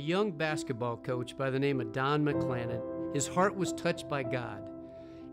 young basketball coach by the name of Don McClanen. His heart was touched by God,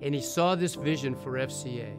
and he saw this vision for FCA.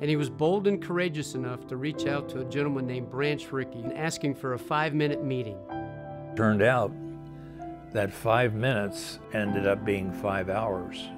And he was bold and courageous enough to reach out to a gentleman named Branch Rickey and asking for a five minute meeting. Turned out that five minutes ended up being five hours.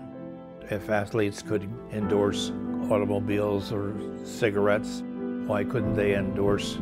If athletes could endorse automobiles or cigarettes, why couldn't they endorse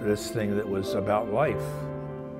this thing that was about life?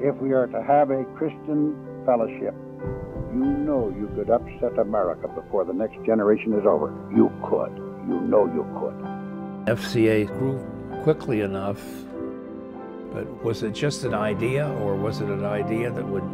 If we are to have a Christian fellowship, you know you could upset America before the next generation is over. You could. You know you could. FCA grew quickly enough, but was it just an idea or was it an idea that would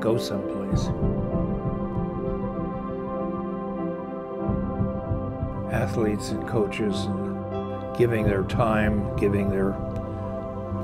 go someplace? Athletes and coaches giving their time, giving their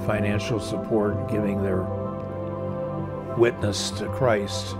financial support, giving their witness to Christ.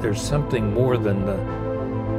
There's something more than the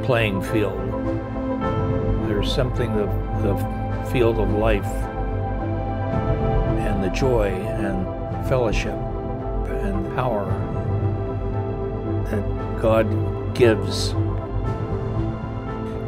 playing field. There's something the, the field of life and the joy and fellowship and power that God gives.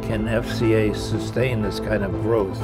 Can FCA sustain this kind of growth?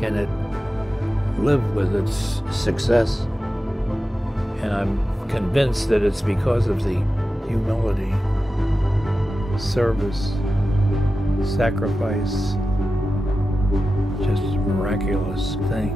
Can it live with its success? And I'm convinced that it's because of the humility, service, sacrifice, just miraculous thing.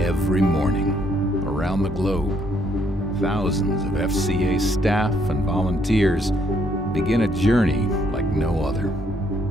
Every morning, around the globe, thousands of FCA staff and volunteers begin a journey like no other.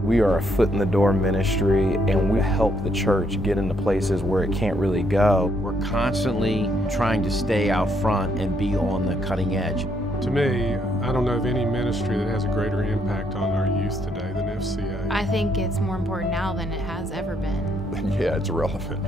We are a foot in the door ministry and we help the church get into places where it can't really go. We're constantly trying to stay out front and be on the cutting edge. To me, I don't know of any ministry that has a greater impact on our youth today than FCA. I think it's more important now than it has ever been. yeah, it's relevant.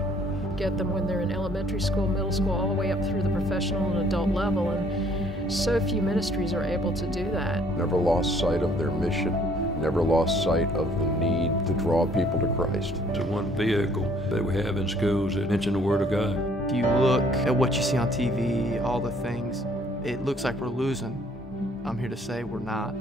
Get them when they're in elementary school, middle school, all the way up through the professional and adult level. And so few ministries are able to do that. Never lost sight of their mission, never lost sight of the need to draw people to Christ. It's one vehicle that we have in schools that mention the Word of God. If you look at what you see on TV, all the things, it looks like we're losing. I'm here to say we're not.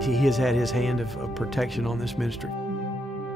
He has had his hand of, of protection on this ministry.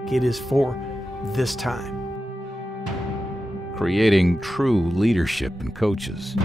It is for this time creating true leadership and coaches.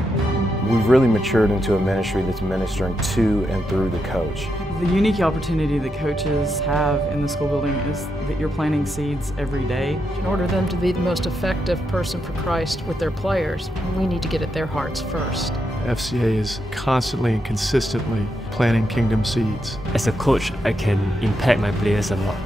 We've really matured into a ministry that's ministering to and through the coach. The unique opportunity that coaches have in the school building is that you're planting seeds every day. In order for them to be the most effective person for Christ with their players, we need to get at their hearts first. FCA is constantly and consistently planting kingdom seeds. As a coach, I can impact my players a lot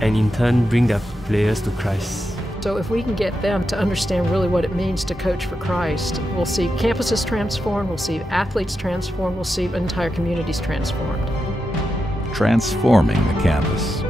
and in turn bring their players to Christ. So if we can get them to understand really what it means to coach for Christ, we'll see campuses transformed, we'll see athletes transformed, we'll see entire communities transformed. Transforming the campus.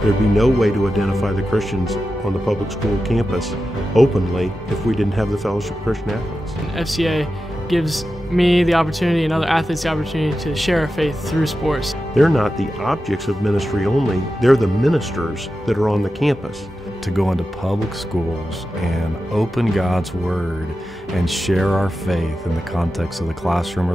There'd be no way to identify the Christians on the public school campus openly if we didn't have the Fellowship of Christian Athletes. And FCA gives me the opportunity and other athletes the opportunity to share our faith through sports. They're not the objects of ministry only, they're the ministers that are on the campus to go into public schools and open God's Word and share our faith in the context of the classroom or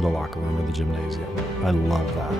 the locker room or the gymnasium. I love that.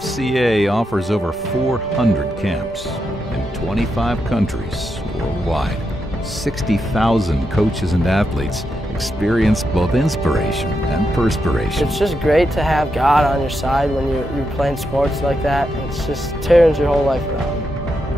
FCA offers over 400 camps in 25 countries worldwide. 60,000 coaches and athletes experience both inspiration and perspiration. It's just great to have God on your side when you're, you're playing sports like that. It's just turns your whole life around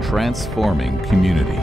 transforming community.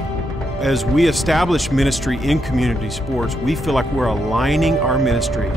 As we establish ministry in community sports, we feel like we're aligning our ministry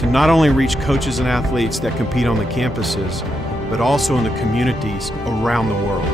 to not only reach coaches and athletes that compete on the campuses, but also in the communities around the world.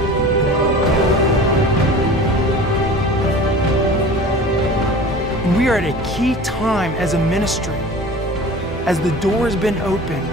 We are at a key time as a ministry, as the door has been open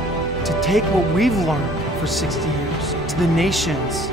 to take what we've learned for 60 years to the nations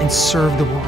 and serve the world.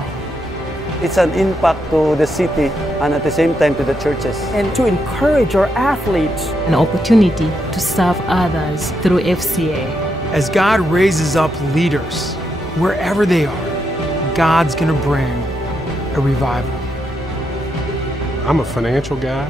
It's an impact to the city and at the same time to the churches. And to encourage our athletes. An opportunity to serve others through FCA. As God raises up leaders, wherever they are, God's going to bring a revival. I'm a financial guy.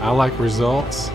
I like results.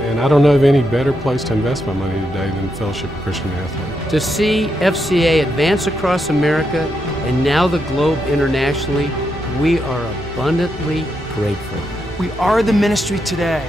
And I don't know of any better place to invest my money today than Fellowship of Christian Athletes. To see FCA advance across America and now the globe internationally, we are abundantly grateful. We are the ministry today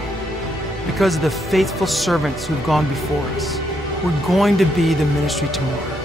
because of the faithful servants who've gone before us. We're going to be the ministry tomorrow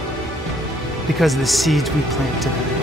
because of the seeds we plant today.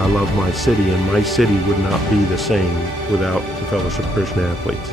I love my city, and my city would not be the same without the Fellowship of Christian Athletes.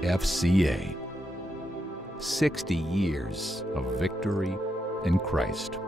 FCA 60 years of victory in Christ.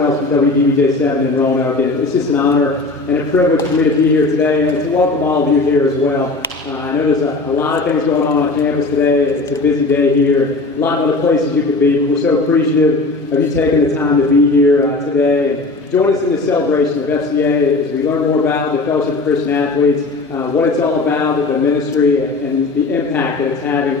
WDBJ7 in Roanoke, it's just an honor and a privilege for me to be here today and to welcome all of you here as well. Uh, I know there's a, a, lot of things going on on campus today. It's a busy day here, a lot of other places you could be, but we're so appreciative of you taking the time to be here uh, today. Join us in the celebration of FCA as we learn more about the Fellowship of Christian Athletes, uh, what it's all about, the ministry, and the impact that it's having,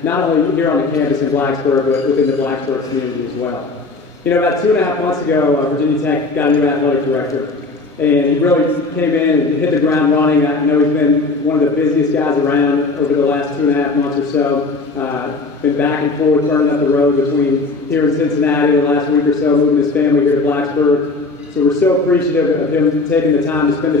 not only here on the campus in Blacksburg, but within the Blacksburg community as well. You know, about two and a half months ago, uh, Virginia Tech got a new athletic director, and he really came in and hit the ground running. I know he's been one of the busiest guys around over the last two and a half months or so. Uh, been back and forth, burning up the road between here in Cincinnati the last week or so, moving his family here to Blacksburg. So we're so appreciative of him taking the time to spend a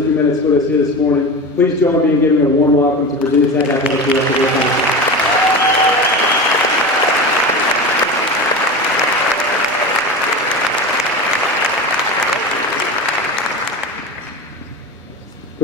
few minutes with us here this morning. Please join me in giving a warm welcome to Virginia Tech Athletic Director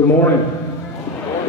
Good morning.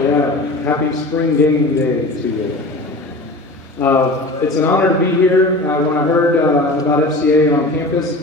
Yeah, happy spring game day to you. Uh, it's an honor to be here. Uh, when I heard uh, about FCA on campus,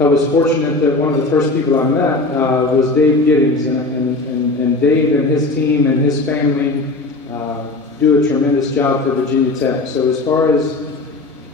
I was fortunate that one of the first people I met uh, was Dave Gittings, and, and, and, Dave and his team and his family uh, do a tremendous job for Virginia Tech. So as far as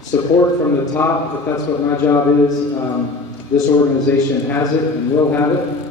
support from the top, if that's what my job is, um, this organization has it and will have it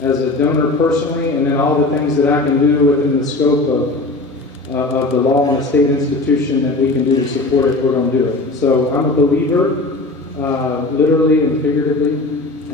as a donor personally, and then all the things that I can do within the scope of, uh, of the law and the state institution that we can do to support it, we're going to do it. So I'm a believer, uh, literally and figuratively,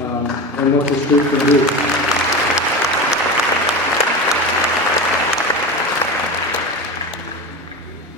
um, in what this group can do.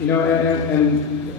You know, and, and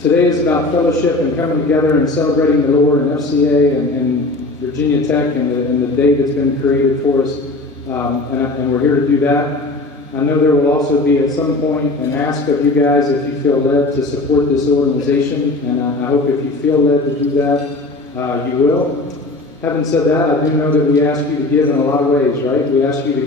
today is about fellowship and coming together and celebrating the Lord and FCA and, and Virginia Tech and the, and the that's been created for us, um, and, and, we're here to do that. I know there will also be at some point an ask of you guys if you feel led to support this organization, and I, I hope if you feel led to do that, uh, you will. Having said that, I do know that we ask you to give in a lot of ways, right? We ask you to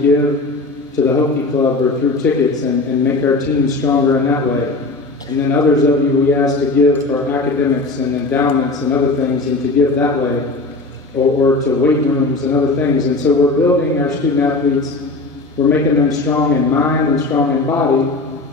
give to the Hokie Club or through tickets and, and make our team stronger in that way. And then others of you we ask to give for academics and endowments and other things and to give that way or, or to weight rooms and other things. And so we're building our student athletes, we're making them strong in mind and strong in body.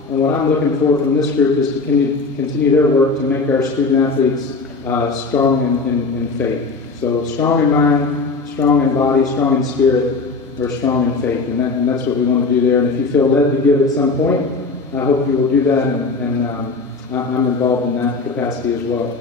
And what I'm looking for from this group is to continue, their work to make our student athletes uh, strong in, in, in faith. So strong in mind, strong in body, strong in spirit, or strong in faith. And, that, and that's what we want to do there. And if you feel led to give at some point, I hope you will do that. And, and um, I'm involved in that capacity as well.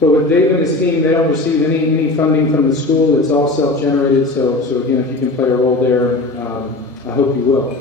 But with Dave and his team, they don't receive any, any funding from the school. It's all self-generated. So, so again, if you can play a role there, um, I hope you will.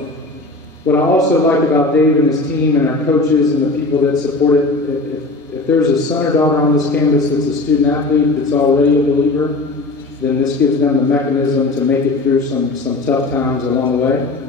What I also like about Dave and his team and our coaches and the people that support it, if, if there's a son or daughter on this campus that's a student athlete that's already a believer, then this gives them the mechanism to make it through some, some tough times along the way.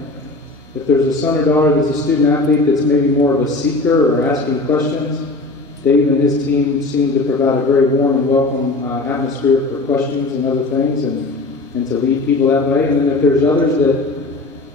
If there's a son or daughter that's a student athlete that's maybe more of a seeker or asking questions, Dave and his team seem to provide a very warm and welcome uh, atmosphere for questions and other things and, and to lead people that way. And then if there's others that,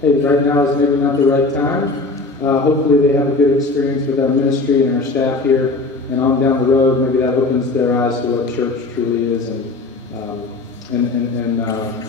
hey, right now is maybe not the right time, uh, hopefully they have a good experience with our ministry and our staff here. And on down the road, maybe that opens their eyes to what church truly is and, um, and, and, and uh,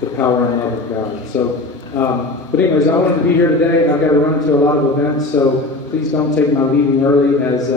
the power and love of God. So, um, but anyways, I wanted to be here today. I've got to run to a lot of events, so please don't take my leaving early as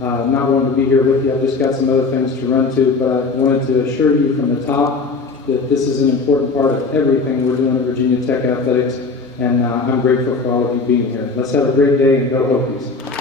uh, not wanting to be here with you. I've just got some other things to run to, but I wanted to assure you from the top that this is an important part of everything we're doing at Virginia Tech Athletics, and uh, I'm grateful for all of you being here. Let's have a great day and go Hokies.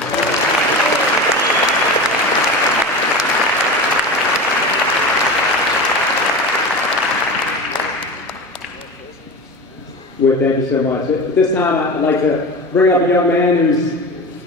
Thank you so much. At this time, I'd like to bring up a young man who's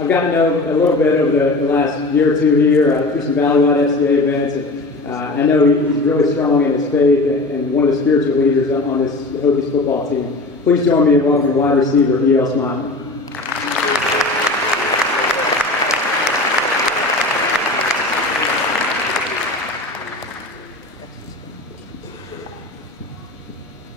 I've gotten to know a little bit over the, the last year or two here uh, through some Add FCA events. And, uh, I know he's really strong in his faith and, and, one of the spiritual leaders on this Hokies football team. Please join me in welcoming wide receiver E.L. Smiley.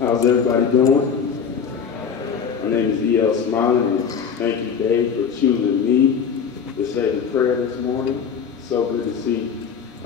How's everybody doing? My name is E.L. Smiley, thank you, Dave, for choosing me to say the prayer this morning. So good to see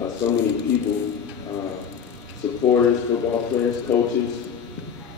uh, so many people, uh, supporters, football players, coaches,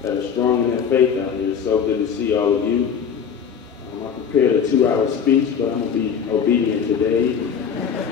that are strong in their faith out here. So good to see all of you. Um, I prepared a two-hour speech, but I'm going to be obedient today.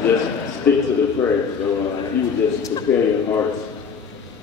Just stick to the prayer. So uh, if you would just prepare your hearts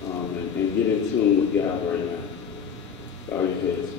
um, and, and get in tune with God right now. Bow your heads.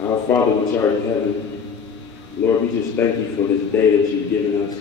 Our Father which art in heaven, Lord, we just thank you for this day that you've given us.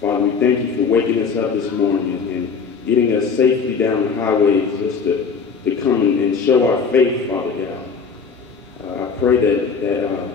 Father, we thank you for waking us up this morning and getting us safely down the highways just to, to come and, show our faith, Father God. Uh, I pray that, that uh,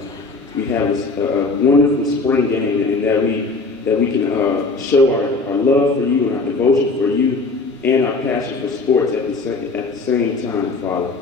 we have a, a, wonderful spring game and that we, that we can uh, show our, our love for you and our devotion for you and our passion for sports at the, same, at the same time, Father.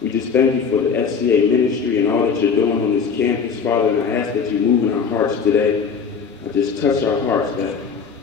We just thank you for the FCA ministry and all that you're doing on this campus, Father, and I ask that you move in our hearts today. I just touch our hearts that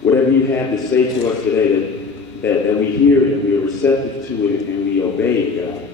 whatever you have to say to us today, that, that, that we hear it and we are receptive to it and we obey it, God.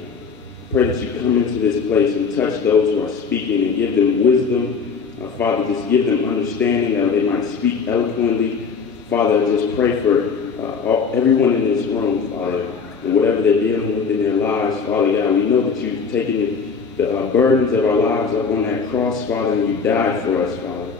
Pray that you come into this place and touch those who are speaking and give them wisdom. Uh, Father, just give them understanding that they might speak eloquently. Father, just pray for uh, all, everyone in this room, Father, and whatever they're dealing with in their lives, Father God, we know that you've taken the, uh, burdens of our lives up on that cross, Father, and you died for us, Father,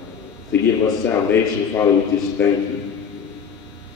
to give us salvation, Father. We just thank you.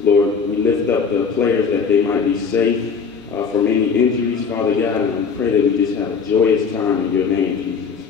Lord, we lift up the players that they might be safe uh, from any injuries, Father God, and we pray that we just have a joyous time in your name, Jesus.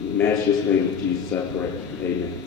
The matchless name of Jesus, I pray. Amen.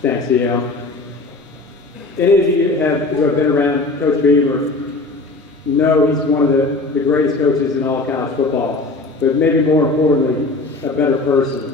Thanks, E.L. Any of you have, who have been around Coach Beamer know he's one of the, the greatest coaches in all college football, but maybe more importantly, a better person,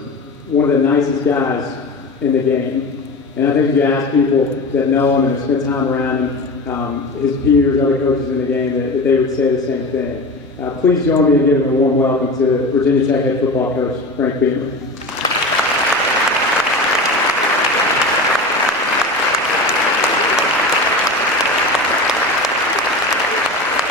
one of the nicest guys in the game. And I think if you ask people that know him and have spent time around him, um, his peers, other coaches in the game, that, that they would say the same thing. Uh, please join me in giving a warm welcome to Virginia Tech head football coach Frank Beamer.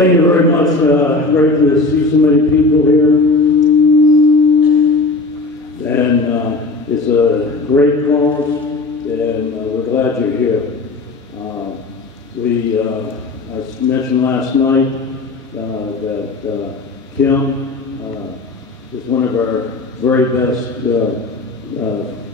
Thank you very much. Uh, great to see so many people here. And uh, it's a great cause, and uh, we're glad you're here. Uh, we, uh, I mentioned last night uh, that Kim is one of our very best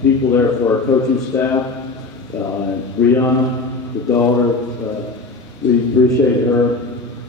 people there for our coaching staff. Brianna, the daughter, we appreciate her.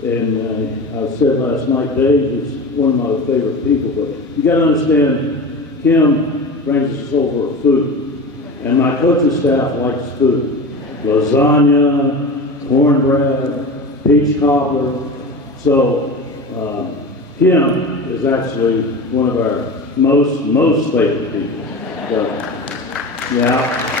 And uh, I said last night, Dave is one of my favorite people, but you got to understand, Kim brings us over food. And my coaching staff likes food. Lasagna, cornbread, peach cobbler. So uh, Kim is actually one of our most, most favorite people. So, yeah.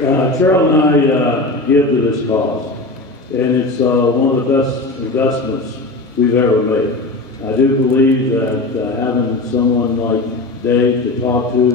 Uh, Cheryl and I uh, give to this cause, and it's uh, one of the best investments we've ever made. I do believe that uh, having someone like Dave to talk to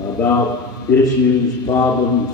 about issues, problems,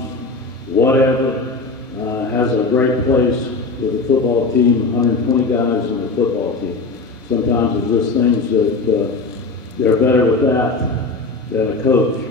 whatever, uh, has a great place with the football team, 120 guys in the football team. Sometimes there's just things that uh, they're better with that than a coach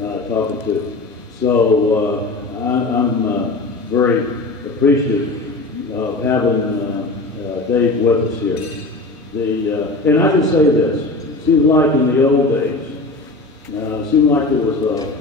uh, talking to. So uh, I, I'm uh, very appreciative of having uh, uh, Dave with us here. The, uh, and I can say this, seems like in the old days, uh, seemed like there was a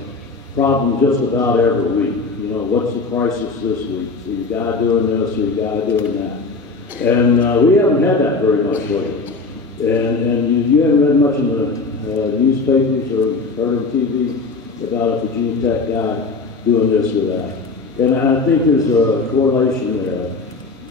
problem just about every week. You know, what's the crisis this week? So you guy doing this or you guy doing that. And we haven't had that very much lately. And, and you, you haven't read much in the newspapers or heard on TV about a Virginia Tech guy doing this or that. And I think there's a correlation there. I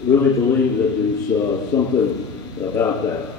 Really believe that there's uh, something about that.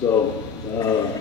So, uh,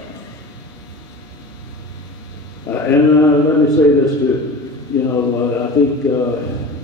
uh, and uh, let me say this too. You know, uh, I think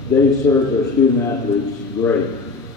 Dave serves our student athletes great,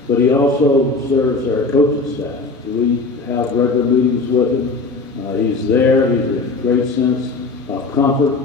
but he also serves our coaching staff. We have regular meetings with him. Uh, he's there. He's a great sense of comfort.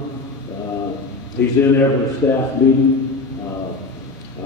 Uh, he's in every staff meeting.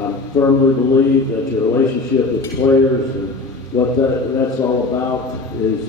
I firmly believe that your relationship with players and what that, that's all about is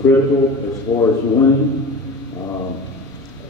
critical as far as winning. Um,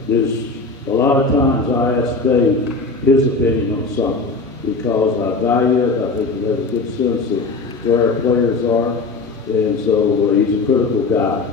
there's a lot of times I ask Dave his opinion on something because I value it. I think he has a good sense of where our players are, and so uh, he's a critical guy.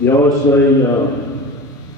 You always say, uh,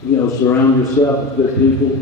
you know, surround yourself with good people,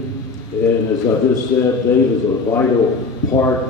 and as I just said, Dave is a vital part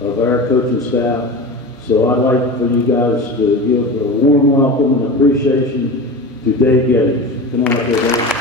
of our coaching staff. So I'd like for you guys to give a warm welcome and appreciation to Dave Gittings. Come on up here, Dave.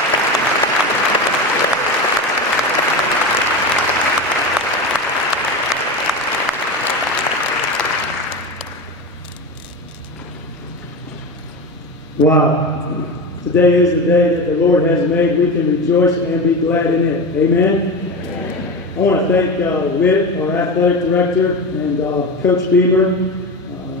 Wow. Today is the day that the Lord has made. We can rejoice and be glad in it. Amen. I want to thank uh, Whit, our athletic director, and uh, Coach Beamer. Uh,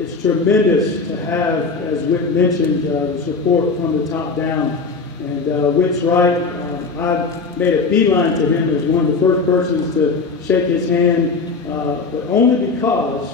it's tremendous to have, as Whit mentioned, uh, support from the top down. And uh, Whit's right. Uh, I made a beeline to him as one of the first persons to shake his hand, but only because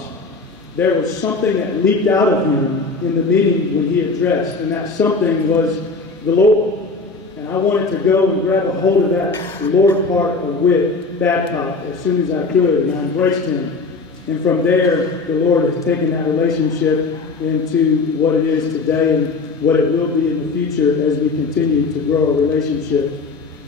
there was something that leaped out of him in the meeting when he addressed, and that something was the Lord. And I wanted to go and grab a hold of that Lord part of Whit Babcock as soon as I could, and I embraced him. And from there, the Lord has taken that relationship into what it is today and what it will be in the future as we continue to grow a relationship.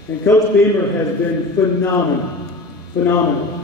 And Coach Beamer has been phenomenal, phenomenal.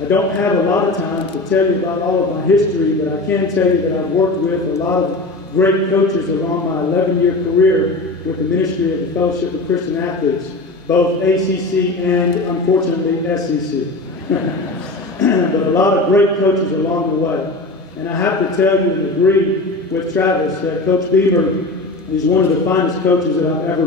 I don't have a lot of time to tell you about all of my history, but I can tell you that I've worked with a lot of great coaches along my 11-year career with the ministry of the Fellowship of Christian Athletes, both ACC and, unfortunately, SEC. but a lot of great coaches along the way. And I have to tell you and agree with Travis that Coach Beamer is one of the finest coaches that I've ever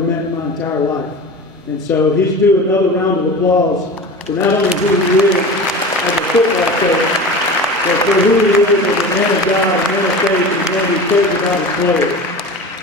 met in my entire life. And so he's due another round of applause for not only who he is football coach, but for who he is as a man of God, a man of faith, and man who cares about his players.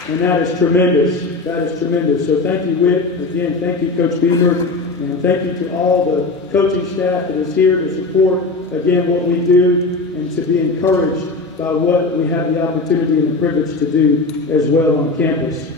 And that is tremendous. That is tremendous. So thank you, Whit. Again, thank you, Coach Beamer. And thank you to all the coaching staff that is here to support, again, what we do and to be encouraged by what we have the opportunity and the privilege to do as well on campus.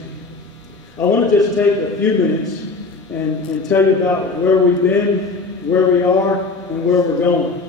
I want to just take a few minutes and, and tell you about where we've been, where we are, and where we're going.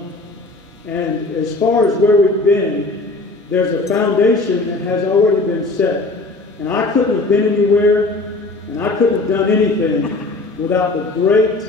And as far as where we've been, there's a foundation that has already been set. And I couldn't have been anywhere, and I couldn't have done anything without the great,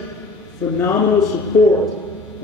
phenomenal support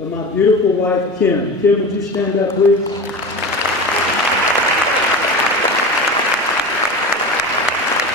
of my beautiful wife, Kim. Kim, would you stand up, please? And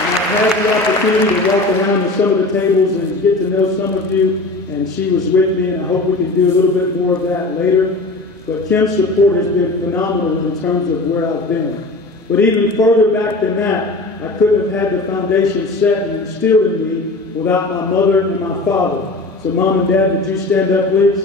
I had the opportunity to walk around to some of the tables and get to know some of you, and she was with me, and I hope we can do a little bit more of that later. But Kim's support has been phenomenal in terms of where I've been. But even further back than that, I couldn't have had the foundation set and instilled in me without my mother and my father. So mom and dad, would you stand up, please?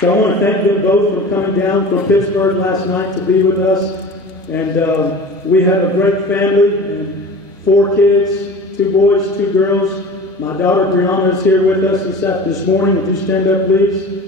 So I want to thank them both for coming down from Pittsburgh last night to be with us. And uh, we have a great family and four kids, two boys, two girls. My daughter Brianna is here with us this, this morning. Would you stand up, please?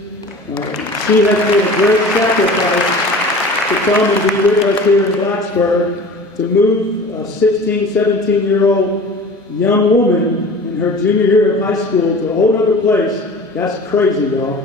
Uh, she has made a great sacrifice to come and be with us here in Blacksburg to move a 16, 17 year old young woman in her junior year of high school to a whole other place. That's crazy, y'all.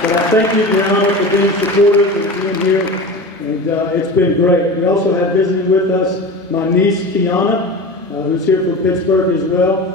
But I thank you, Brianna, for being supportive and being here. And uh, it's been great. We also have visiting with us my niece, Kiana, Uh, who's here from Pittsburgh as well.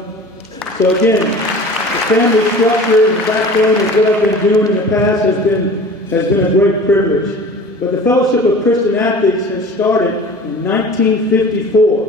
So again, the family structure and backbone of what I've been doing in the past has been, has been a great privilege. But the Fellowship of Christian Athletes has started in 1954.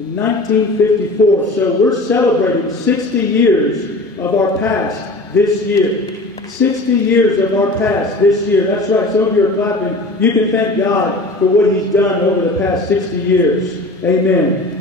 In 1954. So we're celebrating 60 years of our past this year. 60 years of our past this year. That's right, some of you are clapping. You can thank God for what He's done over the past 60 years. Amen.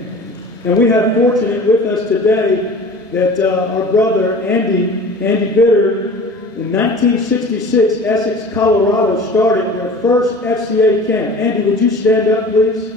And we have fortunate with us today that uh, our brother Andy, Andy Bitter, in 1966, Estes, Colorado, started their first FCA camp. Andy, would you stand up, please?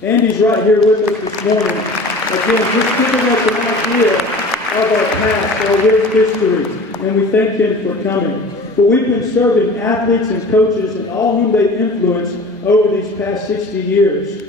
Andy's right here with us this morning. Again, just giving us an idea of our past, our rich history and we thank him for coming. But we've been serving athletes and coaches and all whom they've influenced over these past 60 years.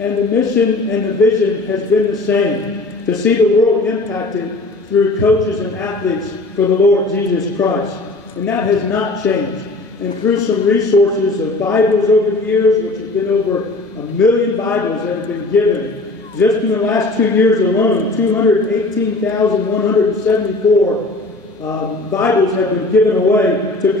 And the mission and the vision has been the same, to see the world impacted through coaches and athletes for the Lord Jesus Christ. And that has not changed. And through some resources of Bibles over the years, which have been over a million Bibles that have been given, just in the last two years alone, 218,174 um, Bibles have been given away to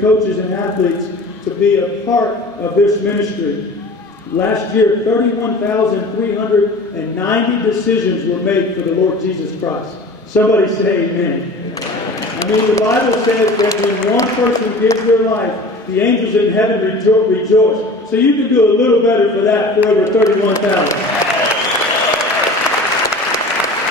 coaches and athletes to be a part of this ministry. Last year, 31,390 decisions were made for the Lord Jesus Christ. Somebody say amen. I mean, the Bible says that when one person gives their life, the angels in heaven rejo rejoice. So you can do a little better for that for over 31,000.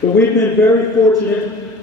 But we've been very fortunate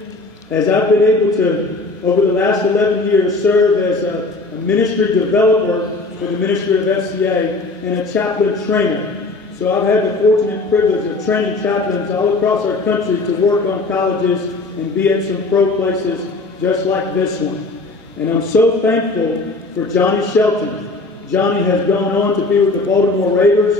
as I've been able to, over the last 11 years, serve as a, a ministry developer for the ministry of FCA and a chaplain trainer. So I've had the fortunate privilege of training chaplains all across our country to work on colleges and be at some pro places just like this one. And I'm so thankful for Johnny Shelton. Johnny has gone on to be with the Baltimore Ravens,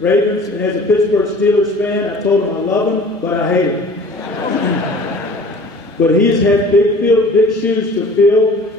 Ravens, and as a Pittsburgh Steelers fan, I told him I love him, but I hate him. but he has had big, big shoes to fill.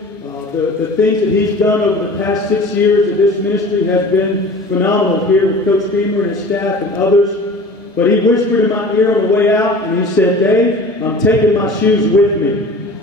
The, the things that he's done over the past six years of this ministry has been phenomenal here with Coach Beamer and his staff and others. But he whispered in my ear on the way out, and he said, Dave, I'm taking my shoes with me.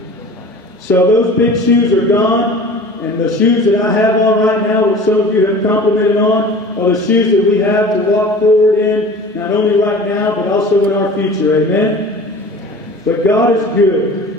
So those big shoes are gone. And the shoes that I have on right now, which some of you have complimented on, are the shoes that we have to walk forward in, not only right now, but also in our future. Amen? But God is good.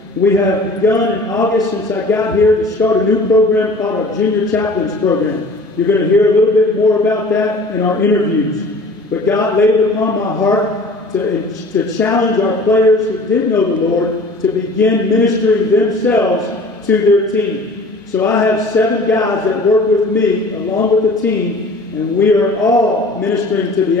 We have begun in August since I got here to start a new program called our Junior Chaplains Program. You're going to hear a little bit more about that in our interviews. But God laid it upon my heart to, to challenge our players who didn't know the Lord to begin ministering themselves to their team. So I have seven guys that work with me along with the team, and we are all ministering to the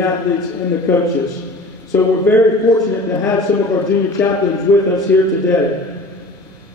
athletes and the coaches. So we're very fortunate to have some of our junior chaplains with us here today.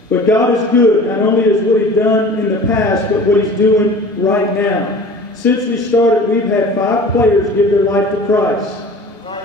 But God is good, not only is what He's done in the past, but what He's doing right now. Since we started, we've had five players give their life to Christ.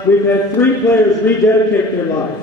We've had three players rededicate their life.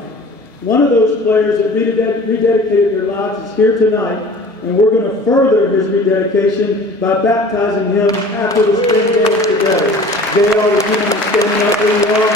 One of those players that rededicated their lives is here tonight, and we're going to further his rededication by baptizing him after the spring games today. Would you mind standing up where you are?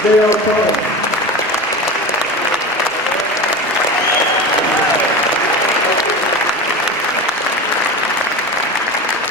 JR Carter.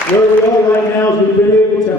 Where we are right now is we've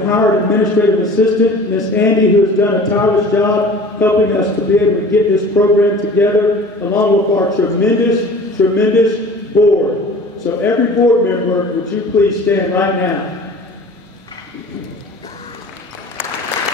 been able to hire an administrative assistant, Miss Andy, who has done a tireless job helping us to be able to get this program together, along with our tremendous, tremendous board. So every board member, would you please stand right now?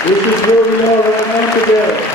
This is where we are right now together.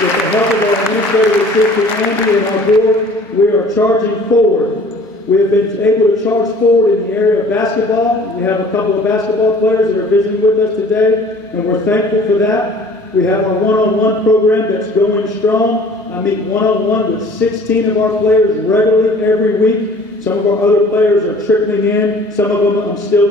With the help of our administrative assistant Andy and our board, we are charging forward. We have been able to charge forward in the area of basketball. We have a couple of basketball players that are visiting with us today, and we're thankful for that. We have our one-on-one program that's going strong. I meet one-on-one with 16 of our players regularly every week. Some of our other players are trickling in. Some of them I'm still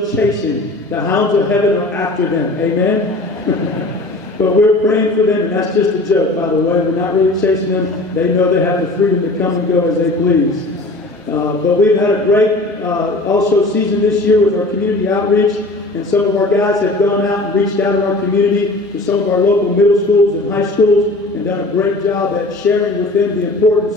chasing. The hounds of heaven are after them. Amen? but we're praying for them, and that's just a joke, by the way. We're not really chasing them. They know they have the freedom to come and go as they please. Uh, but we've had a great uh, also season this year with our community outreach, and some of our guys have gone out and reached out in our community to some of our local middle schools and high schools and done a great job at sharing with them the importance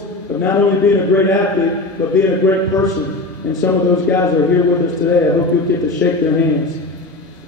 of not only being a great athlete, but being a great person. And some of those guys are here with us today. I hope you'll get to shake their hands.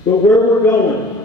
But where we're going,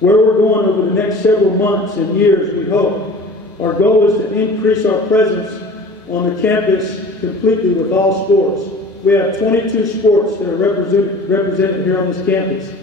where we're going over the next several months and years, we hope, our goal is to increase our presence on the campus completely with all sports. We have 22 sports that are represented, represented here on this campus.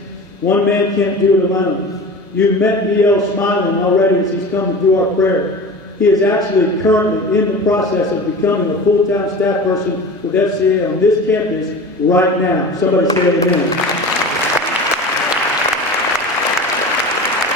One man can't do it alone. You've met E.L. Smiley already as he's come to do our prayer. He is actually currently in the process of becoming a full-time staff person with FCA on this campus right now. Somebody say amen.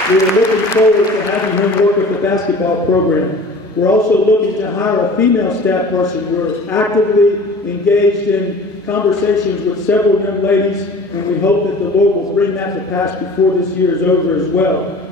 We are looking forward to having him work with the basketball program. We're also looking to hire a female staff person. We're actively engaged in conversations with several young ladies, and we hope that the Lord will bring that to pass before this year is over as well.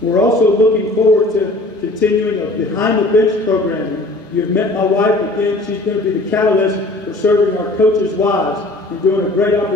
We're also looking forward to continuing a behind the bench program. You've met my wife again. She's going to be the catalyst for serving our coaches' wives and doing a great uh,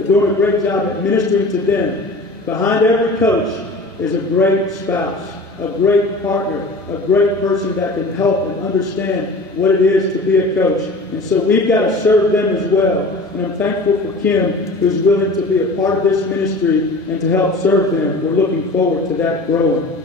doing a great job at ministering to them. Behind every coach is a great spouse a great partner, a great person that can help and understand what it is to be a coach. And so we've got to serve them as well. And I'm thankful for Kim, who's willing to be a part of this ministry and to help serve them. We're looking forward to that growing.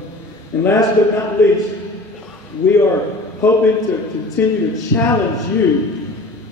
And last but not least, we are hoping to continue to challenge you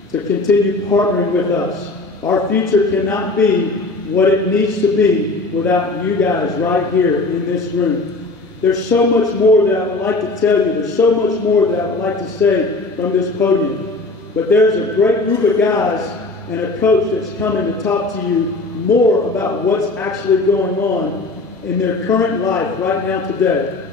to continue partnering with us. Our future cannot be what it needs to be without you guys right here in this room. There's so much more that I would like to tell you. There's so much more that I would like to say from this podium. But there's a great group of guys and a coach that's coming to talk to you more about what's actually going on in their current life right now today.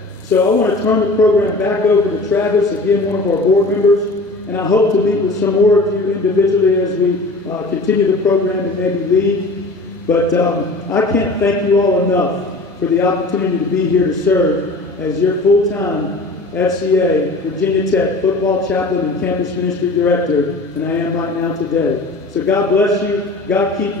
So I want to turn the program back over to Travis, again, one of our board members, and I hope to meet with some more of you individually as we uh, continue the program and maybe lead. But um, I can't thank you all enough for the opportunity to be here to serve as your full-time FCA Virginia Tech football chaplain and campus ministry director than I am right now today. So God bless you, God keep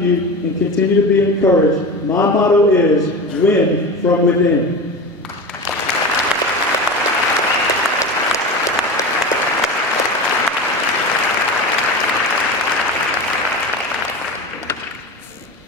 you, and continue to be encouraged. My motto is win from within.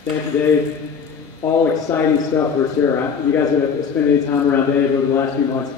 Thank you, Dave exciting stuff for sure. You guys have spent any time around Dave over the last few months.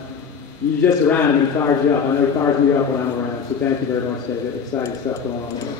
You just around him, he fires you up. I know he fires me up when I'm around. So thank you very much, Dave. Exciting stuff going on there.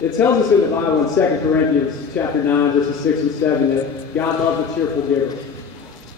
It tells us in the Bible in 2 Corinthians chapter 9, verses 6 and 7, that God loves a cheerful giver.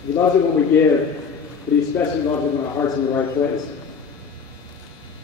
He loves it when we give, but he especially loves it when our heart's in the right place.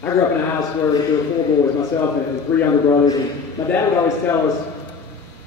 I grew up in a house where there were four boys, myself and three younger brothers, and my dad would always tell us,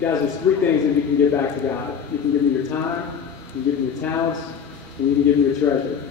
Guys, there's three things that you can give back to God. You can give me your time, you can give me your talents, and you can give me your treasure.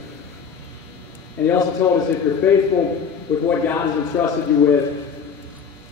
And he also told us if you're faithful with what God has entrusted you with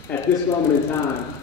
at this moment in time,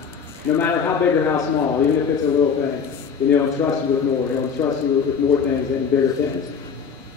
no matter how big or how small, even if it's a little thing, then he'll entrust you with more. He'll entrust you with more things and bigger things.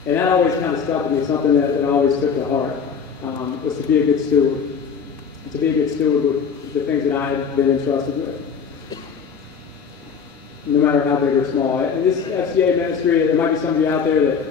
And that always kind of stuck with me, something that, that I always took to heart, um, was to be a good steward. To be a good steward with the things that I had been entrusted with no matter how big or small. And this FCA ministry, there might be some of you out there that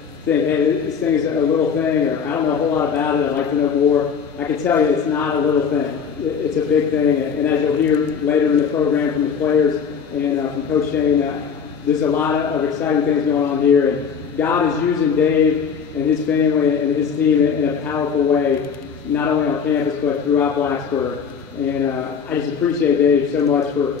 think, hey, this thing is a little thing, or I don't know a whole lot about it, I'd like to know more. I can tell you it's not a little thing. It's a big thing, and as you'll hear later in the program from the players and uh, from Coach Shane, uh, there's a lot of exciting things going on here, and God is using Dave and his family and his team in a powerful way, not only on campus, but throughout Blacksburg. And uh, I just appreciate Dave so much for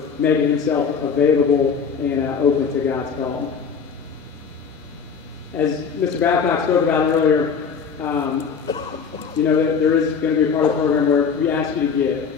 making himself available and uh, open to God's call. as Mr. Babcock spoke about earlier, um, you know, that there is going to be a part of the program where we ask you to give.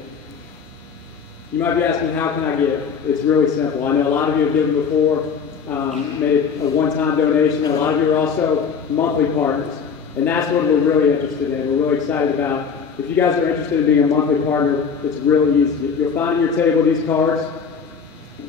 You might be asking, how can I give? It's really simple. I know a lot of you have given before, um, made a one-time donation. A lot of you are also monthly partners. And that's what we're really interested in. We're really excited about. If you guys are interested in being a monthly partner, it's really easy. You'll find your table these cards.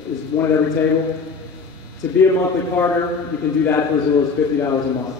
There's one at every table. To be a monthly partner, you can do that for as little as $50 a month.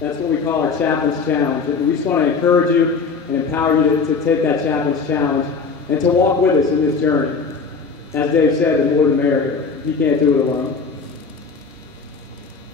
That's what we call our Chaplain's Challenge. We just want to encourage you and empower you to, take that Chaplain's Challenge and to walk with us in this journey. As Dave said, the more the merrier. You can't do it alone.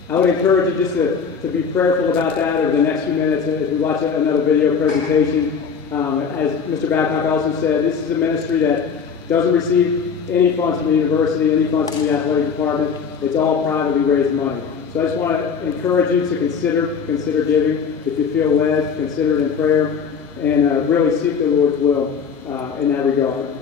I would encourage you just to, to be prayerful about that over the next few minutes as we watch another video presentation. Um, as Mr. Babcock also said, this is a ministry that doesn't receive any funds from the university, any funds from the athletic department. It's all privately raised money. So I just want to encourage you to consider consider giving. If you feel led, consider it in prayer, and uh, really seek the Lord's will uh, in that regard.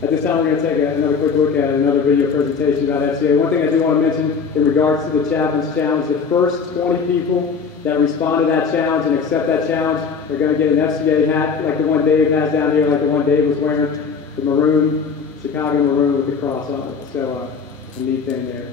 At this time, we're going to take another quick look at another video presentation about FCA. One thing I do want to mention in regards to the Chaplain's Challenge, the first 20 people that respond to that challenge and accept that challenge are going to get an FCA hat like the one Dave has down here, like the one Dave was wearing, the maroon, Chicago maroon with the cross on it. So uh, a neat thing there.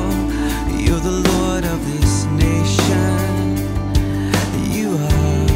You're the Lord of this nation. You are.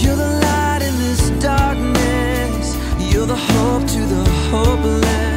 You're the light in this darkness. You're the hope to the hopeless.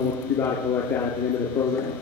At the end of the program.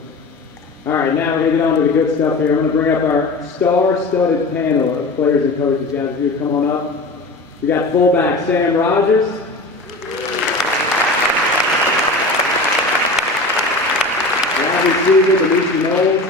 All right, now we're going to get on to the good stuff here. I'm going to bring up our star-studded panel of players and coaches. Guys, if you come on up. We got fullback Sam Rogers. Robbie Seager, Benicia Knowles.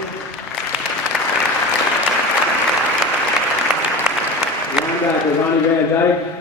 Linebacker Ronny Vandyke.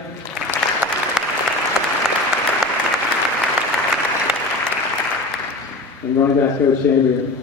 Chamberlain.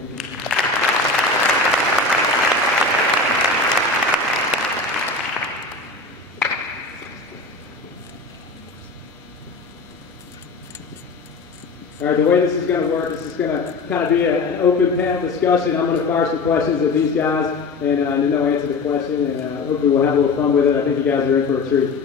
All right, the way this is going to work, this is going to kind of be a- an open panel discussion. I'm going to fire some questions at these guys, and uh, they'll answer the question, and uh, hopefully we'll have a little fun with it. I think you guys are in for a treat.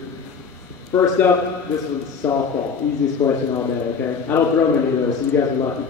First up, this one's softball. Easiest question all day, okay? I don't throw many of those, so you guys are lucky.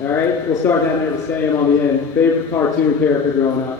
All right, we'll start down there with Sam on the end. Favorite cartoon character growing up?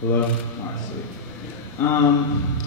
Hello? Alright, sweet. Um,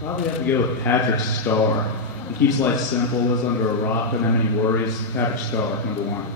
probably have to go with Patrick Star. He keeps life simple, lives under a rock, doesn't have any worries. Patrick Star, number one.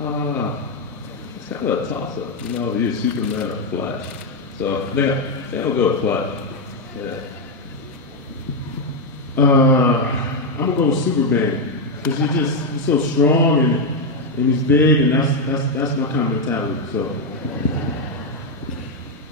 Uh, it's kind of a toss-up. You know, either Superman or Flash. So I think, I think I'll go with Flash. Yeah. Uh, I'm gonna go with Superman because he's just he's so strong and and he's big and that's that's that's my kind of mentality. So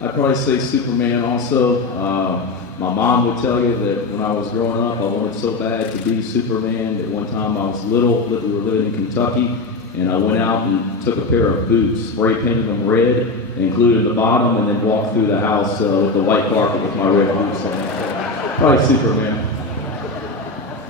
I'd probably say Superman also. Uh, my mom would tell you that when I was growing up, I wanted so bad to be Superman that one time I was little, we were living in Kentucky, and I went out and took a pair of boots, spray painted them red, included the bottom, and then walked through the house uh, with the white carpet with my red boots on. Probably Superman.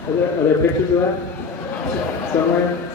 Are there, are there pictures of that somewhere?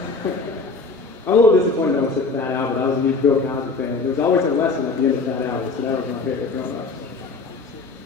I'm a little disappointed I went to Fat Albert. I was a huge Bill Cosby fan. There was always a lesson at the end of Fat Albert, so that was my favorite growing up.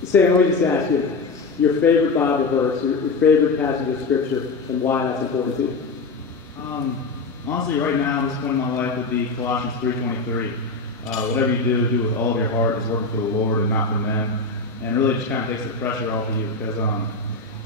Sam, let me just ask you your favorite Bible verse, your, your favorite passage of Scripture, and why that's important to you. Um, honestly, right now, this point in my life would be Colossians 3.23. Uh, whatever you do, do with all of your heart is working for the Lord and not for men. And really just kind of takes the pressure off of you because um,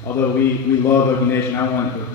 although we, we love Hokie Nation, I want the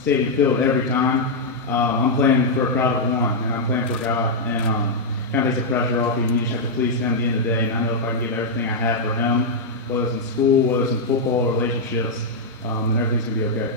stadium filled every time. Um, I'm playing for a crowd of one, and I'm playing for God, and um, kind of takes the pressure off you, and you just have to please Him at the end of the day. And I know if I can give everything I have for Him, whether it's in school, whether it's in football relationships, um, then everything's gonna be okay.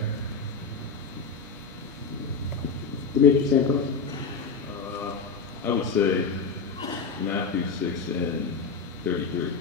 Demitri, same. Uh, I would say Matthew 6 and 33.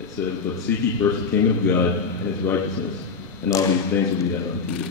It says, But seek ye first the kingdom of God and his righteousness, and all these things will be added unto you.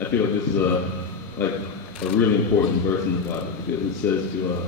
I feel like this is a like a really important verse in the Bible because it says to uh,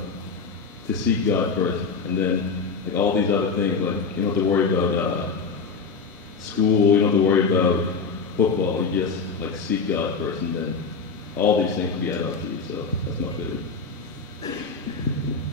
to seek God first, and then like all these other things, like you don't have to worry about uh, school, you don't have to worry about football. You just like seek God first, and then all these things will be added unto you. So that's my favorite.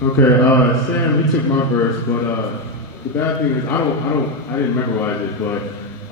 Okay, uh, Sam, you took my verse, but uh, the bad thing is I don't, I don't, I didn't memorize it, but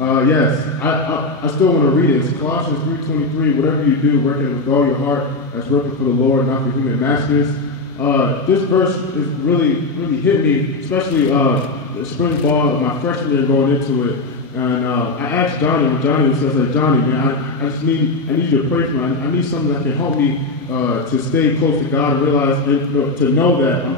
uh, yes, I, I, I still want to read it. It's Colossians 3.23, whatever you do, work it with all your heart, that's working for the Lord, not for human masters. Uh, this verse is really, really hit me, especially uh, the spring ball of my freshman year going into it. And uh, I asked Johnny, when Johnny was says, like, Johnny, man, I, I just need, I need you to pray for me. I, I need something that can help me uh, to stay close to God and realize, and to know that I'm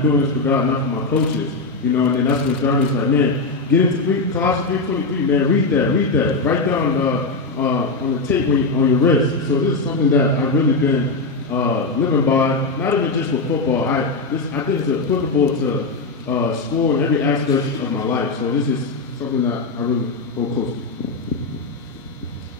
doing this for God, not for my coaches. You know, and then that's when Johnny's like, man, get into three, Colossians 3.23, man, read that, read that. Write down uh, uh, on the tape you, on your wrist. So this is something that I've really been uh, living by, not even just with football. I, this, I think it's applicable to uh, school and every aspect of my life. So this is something that I really hold close to.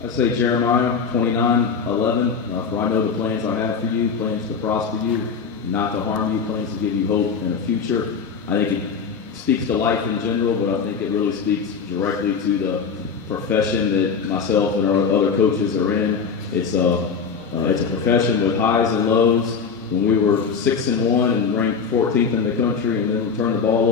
I say Jeremiah 29, 11, uh, for I know the plans I have for you, plans to prosper you, not to harm you, plans to give you hope and a future. I think it speaks to life in general, but I think it really speaks directly to the profession that myself and our other coaches are in. It's a, uh, it's a profession with highs and lows. When we were six and one and ranked 14th in the country, and then turned the ball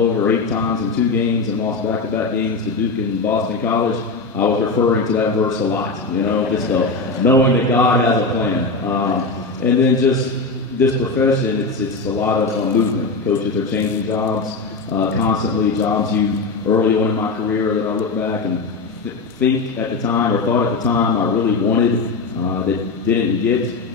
over eight times in two games and lost back-to-back games to Duke and Boston College, I was referring to that verse a lot. You know, just uh, knowing that God has a plan, um, and then just this profession, it's it's a lot of uh, movement. Coaches are changing jobs uh, constantly, jobs you early on in my career that I look back and th- think at the time or thought at the time I really wanted uh, that didn't get.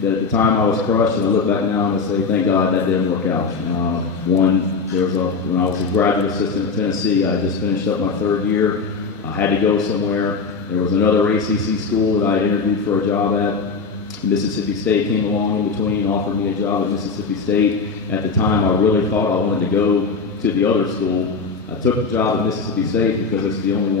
That at the time I was crushed, and I look back now and I say, thank God that didn't work out. Uh, one, there was a when I was a graduate assistant at Tennessee, I just finished up my third year. I had to go somewhere. There was another ACC school that I interviewed for a job at. Mississippi State came along in between, offered me a job at Mississippi State. At the time, I really thought I wanted to go to the other school. I took the job at Mississippi State because it's the only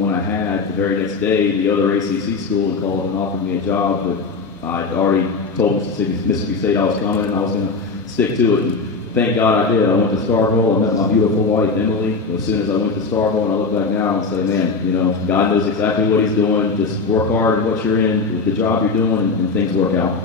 one I had. The very next day, the other ACC school called and offered me a job, but I'd already told Mississippi, State I was coming and I was going to stick to it. And thank God I did. I went to Starkville. I met my beautiful wife, Emily. As soon as I went to Starkville, and I look back now and say, man, you know, God knows exactly what He's doing. Just work hard at what you're in, with the job you're doing, and, and things work out.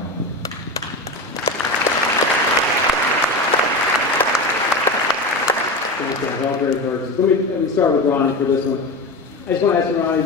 Thank you. All great verses. Let me, let me start with Ronny for this one. I just want to ask you, Ronny,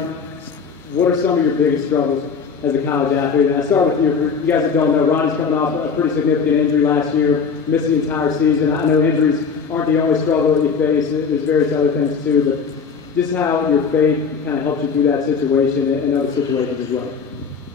what are some of your biggest struggles as a college athlete? And I start with you. You guys that don't know, Ronny's coming off a pretty significant injury last year, missed the entire season. I know injuries aren't the only struggle that you face. There's various other things too, but just how your faith kind of helped you through that situation and other situations as well.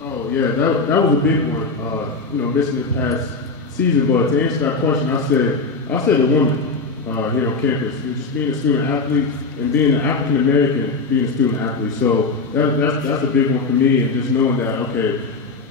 Oh yeah, that, that was a big one. Uh, you know, missing the past season. But to answer that question, I said I said the woman uh, here on campus, just being a student athlete and being an African American, being a student athlete. So that, that's that's a big one for me, and just knowing that okay.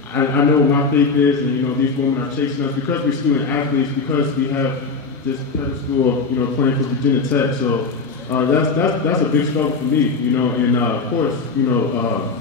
I, I know my faith is, and you know these women are chasing us because we're student athletes, because we have this pedestal of you know playing for Virginia Tech. So uh, that's that's that's a big struggle for me, you know. And uh, of course, you know, uh,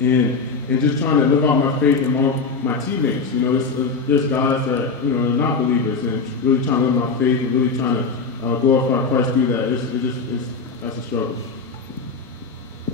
and and just trying to live out my faith among my teammates. You know, there's, there's guys that you know are not believers, and really trying to live my faith and really trying to uh, glorify Christ through that. It's, it's just it's, that's a struggle.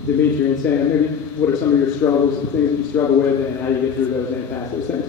Demitri and Sam, maybe what are some of your struggles, the things that you struggle with, and how you get through those and pass those things?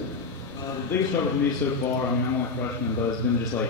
Uh, the biggest struggle for me so far, I mean, I'm only freshman, but it's been just like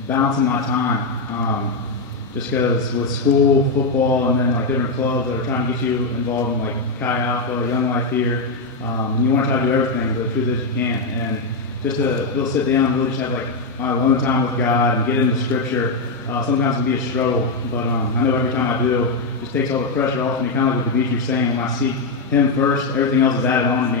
balancing my time. Um, just because with school, football, and then like different clubs that are trying to get you involved in like Chi Alpha, Young Life here, um, you want to try to do everything, but the truth is you can't. And just to able to sit down and really just have like my alone time with God and get into Scripture, uh, sometimes it can be a struggle. But um, I know every time I do, it just takes all the pressure off me. Kind of like Demitri saying, when I seek Him first, everything else is added on to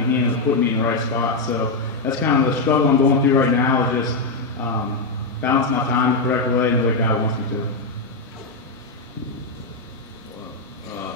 me. He ends up putting me in the right spot. So that's kind of the struggle I'm going through right now. Is just um, balance my time the correct way and the way God wants me to. Uh,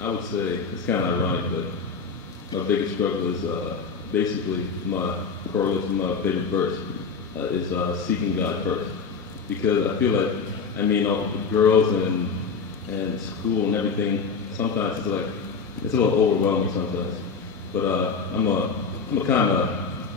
I would say it's kind of ironic, but my biggest struggle is uh, basically my correlates with my favorite verse uh, is uh, seeking God first, because I feel like I mean all the girls and and school and everything. Sometimes it's like it's a little overwhelming sometimes, but uh, I'm a I'm a kind of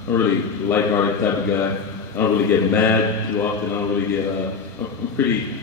I'm a really lighthearted type of guy. I don't really get mad too often. I don't really get uh, I'm, I'm pretty,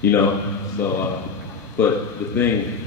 you know. So, uh, but the thing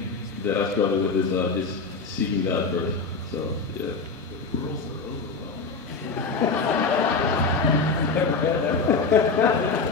that I struggle with is uh, just seeking God first. So, yeah. Girls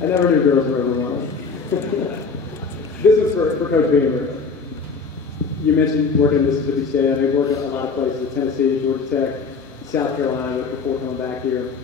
I never knew girls were overwhelmed. this is for, for Coach Beamer. You mentioned working in Mississippi State. I know you've worked at a lot of places Tennessee, Georgia Tech, South Carolina before coming back here.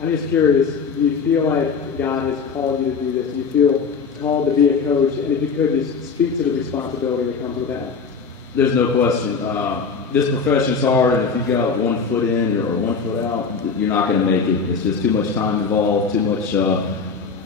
I'm just curious, do you feel like God has called you to do this? Do you feel called to be a coach? And if you could just speak to the responsibility that comes with that. There's no question. Uh, this profession's hard, and if you've got one foot in or one foot out, you're not going to make it. It's just too much time involved, too much, uh,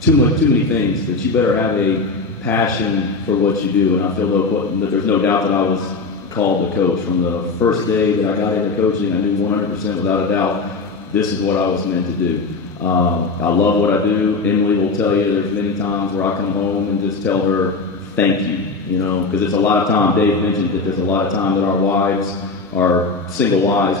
too much, too many things. That you better have a passion for what you do. And I feel that, that there's no doubt that I was called to coach from the first day that I got into coaching. I knew 100% without a doubt this is what I was meant to do. Um, I love what I do. Emily will tell you there's many times where I come home and just tell her thank you, you know, because it's a lot of time. Dave mentioned that there's a lot of time that our wives are single wives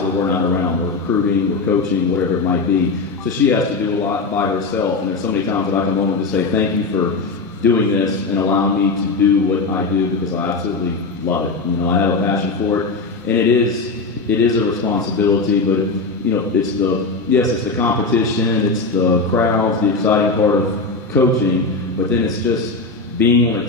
where we're not around. We're recruiting, we're coaching, whatever it might be. So she has to do a lot by herself. And there's so many times that I come home and just say thank you for doing this and allowing me to do what I do because I absolutely love it. You know, I have a passion for it, and it is it is a responsibility, but you know, it's the yes, it's the competition, it's the crowds, the exciting part of coaching, but then it's just being on a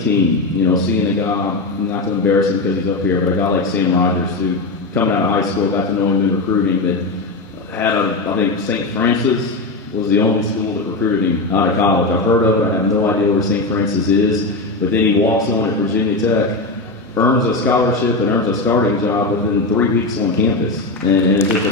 team. You know, seeing a guy, not to embarrass him because he's up here, but a guy like Sam Rogers who coming out of high school, got to know him in recruiting, that had a, I think St. Francis was the only school that recruited him out of college. I've heard of it. I have no idea where St. Francis is, but then he walks on at Virginia Tech earns a scholarship and earns a starting job within three weeks on campus. And, and it's just a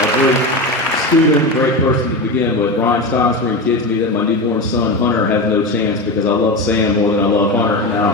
a great student, great person to begin with. Brian Stinespring kids me that my newborn son Hunter has no chance because I love Sam more than I love Hunter. Now,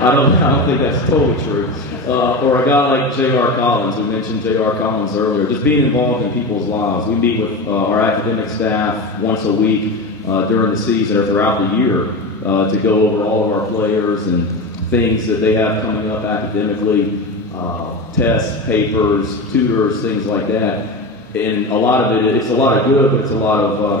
I don't, I don't think that's totally true. Uh, or a guy like J.R. Collins, we mentioned J.R. Collins earlier, just being involved in people's lives. We meet with uh, our academic staff once a week uh, during the season or throughout the year uh, to go over all of our players and things that they have coming up academically, uh, tests, papers, tutors, things like that. And a lot of it, it's a lot of good, but it's a lot of, uh,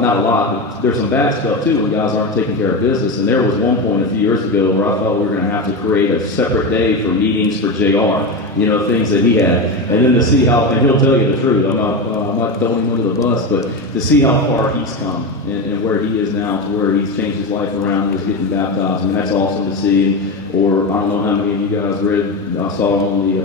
not a lot, but there's some bad stuff too when guys aren't taking care of business. And there was one point a few years ago where I thought we were going to have to create a separate day for meetings for JR, you know, things that he had. And then to see how, and he'll tell you the truth, I'm not, uh, I'm not throwing him under the bus, but to see how far he's come and, and where he is now to where he's changed his life around, he's getting baptized, I mean, that's awesome to see. Or I don't know how many of you guys read, I saw on the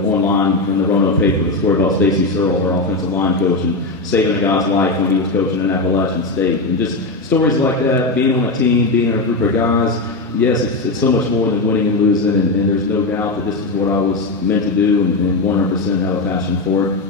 online in the Roanoke paper the story about Stacy Searels, our offensive line coach, and saving a guy's life when he was coaching in Appalachian State. And just stories like that, being on a team, being in a group of guys, yes, it's, it's so much more than winning and losing, and, and there's no doubt that this is what I was meant to do and, and 100% have a passion for it.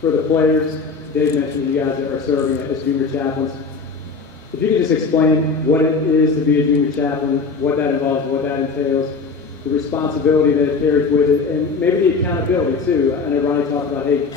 For the players, Dave mentioned you guys that are serving as junior chaplains. If you could just explain what it is to be a junior chaplain, what that involves, what that entails, the responsibility that it carries with it, and maybe the accountability too. I know Ronny talked about, hey,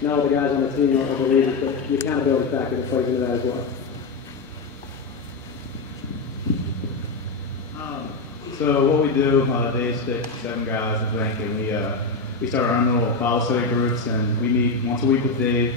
not all the guys on the team are believers, but the accountability factor that plays into that as well. Um, so what we do, uh, six, seven guys, think, and we uh, we start our own little Bible study groups, and we meet once a week with Dave,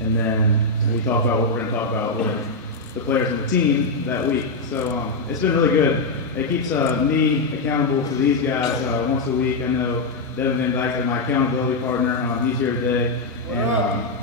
and then we talk about what we're going to talk about with the players on the team that week. So um, it's been really good. It keeps uh, me accountable to these guys uh, once a week. I know Devin Van Dyke is my accountability partner. Um, he's here today, and um,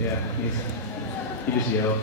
yeah, he's, he just yelled.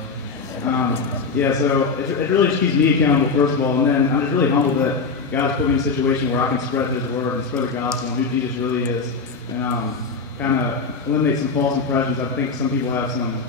Um, yeah, so it, it really just keeps me accountable first of all, and then I'm just really humbled that God's put me in a situation where I can spread His word and spread the gospel and who Jesus really is, and um, kind of eliminate some false impressions. I think some people have some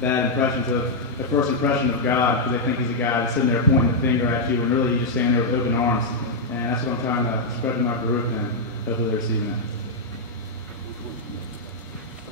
bad impressions of the first impression of God because they think He's a guy that's sitting there pointing the finger at you, and really He's just standing there with open arms. And that's what I'm trying to spread to my group, and hopefully they're receiving it.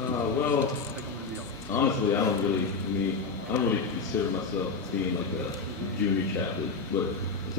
Uh, well, honestly, I don't really, I mean, I don't really consider myself being like a junior chaplain, but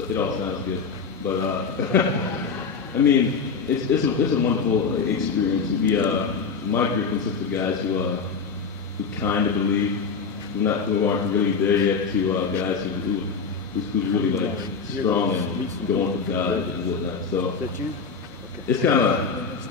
it all sounds good. But uh, I mean, it's it's a, it's a wonderful experience. We uh, my group consists of guys who uh, who kind of believe, who not who aren't really there yet, to uh, guys who who who's, who's really like strong and going for God and whatnot. So it's kind of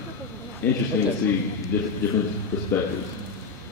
interesting to see dif- different perspectives.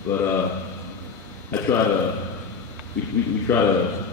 But uh, I try to we, we, we try to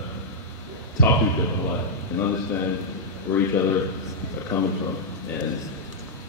talk to each other a lot and understand where each other are coming from. And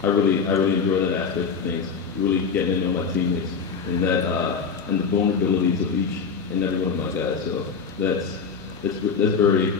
I really I really enjoy that aspect of things. Really getting to know my teammates and that uh, and the vulnerabilities of each and every one of my guys. So that's that's that's very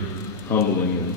humbling and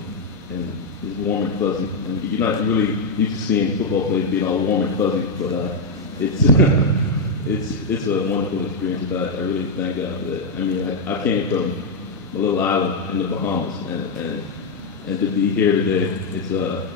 and it's warm and fuzzy. And you're not really used to seeing football players being all warm and fuzzy, but uh, it's it's it's a wonderful experience. But I really thank God for that. I mean, I, I came from a little island in the Bahamas, and and, and to be here today, it's uh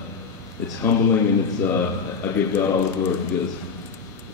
it's humbling and it's uh I give God all the glory because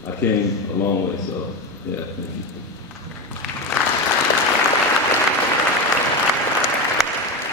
I came a long way. So yeah, thank you.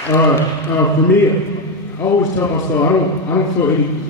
Uh, uh, for me, I always tell myself I don't I don't feel any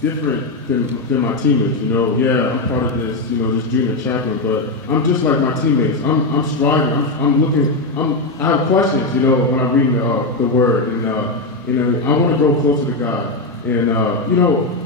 different than, than my teammates. You know, yeah, I'm part of this you know this junior chaplain, but I'm just like my teammates. I'm I'm striving. I'm, I'm looking. I'm I have questions. You know, when I'm reading the uh, the word, and uh, you know I want to grow closer to God. And uh, you know,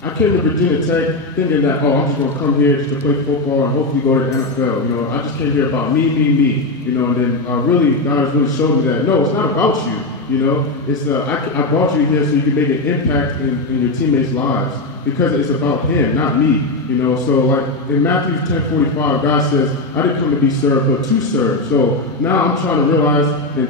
I came to Virginia Tech thinking that, oh, I'm just going to come here just to play football and hopefully go to the NFL. You know, I just came here about me, me, me. You know, and then uh, really, God has really showed me that, no, it's not about you. You know, it's uh, I, I brought you here so you can make an impact in, in your teammates' lives because it's about Him, not me. You know, so like in Matthew 10:45, God says, "I didn't come to be served, but to serve." So now I'm trying to realize and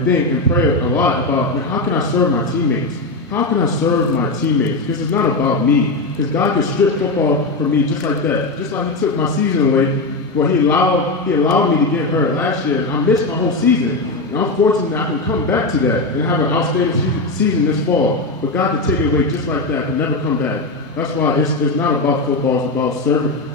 think and pray a lot about man, how can I serve my teammates? How can I serve my teammates? Because it's not about me. Because God can strip football from me just like that. Just like He took my season away. Well, He allowed He allowed me to get hurt last year. I missed my whole season. And I'm fortunate that I can come back to that and have an outstanding season this fall. But God can take it away just like that and never come back. That's why it's, it's not about football. It's about serving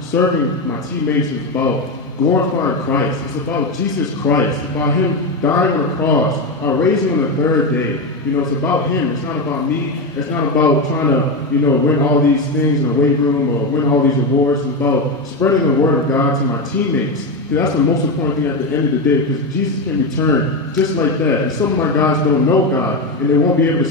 serving my teammates. It's about glorifying Christ. It's about Jesus Christ. It's about Him dying on the cross, uh, raising on the third day. You know, it's about Him. It's not about me. It's not about trying to, you know, win all these things in the weight room or win all these awards. It's about spreading the word of God to my teammates. Because that's the most important thing at the end of the day. Because Jesus can return just like that. And some of my guys don't know God, and they won't be able to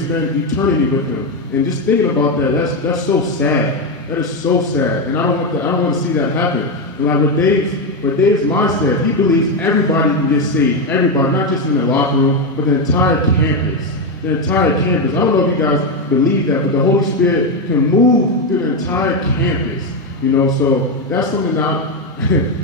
spend eternity with Him. And just thinking about that, that's that's so sad. That is so sad, and I don't want to, I don't want to see that happen. And like with Dave's, with Dave's mindset, he believes everybody can get saved. Everybody, not just in the locker room, but the entire campus. The entire campus. I don't know if you guys believe that, but the Holy Spirit can move through the entire campus. You know, so that's something that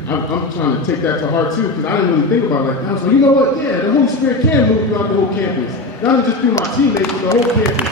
I'm, I'm, trying to take that to heart too, because I didn't really think about it like that. I was like, you know what? Yeah, the Holy Spirit can move throughout the whole campus. Not just through my teammates, but the whole campus.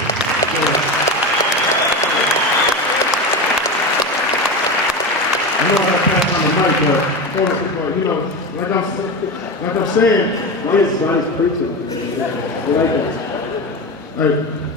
So, I know I got passed on the mic, but, but you know, like I'm, like I'm saying, Ronny's, Ronny's preaching. I like that.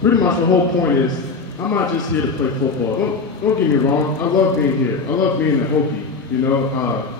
Pretty much the whole point is, I'm not just here to play football. Don't, don't get me wrong. I love being here. I love being a Hokie. You know, uh,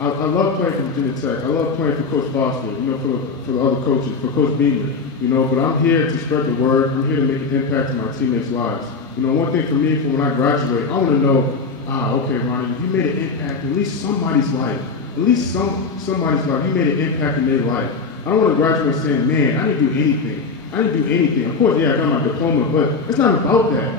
I, I, love playing for Virginia Tech. I love playing for Coach Foster. You know, for, for the other coaches, for Coach Beamer. You know, but I'm here to spread the word. I'm here to make an impact in my teammates' lives. You know, one thing for me, from when I graduate, I want to know, ah, okay, Ronny, you made an impact in at least somebody's life. At least some somebody's life. You made an impact in their life. I don't want to graduate saying, man, I didn't do anything. I didn't do anything. Of course, yeah, I got my diploma, but it's not about that.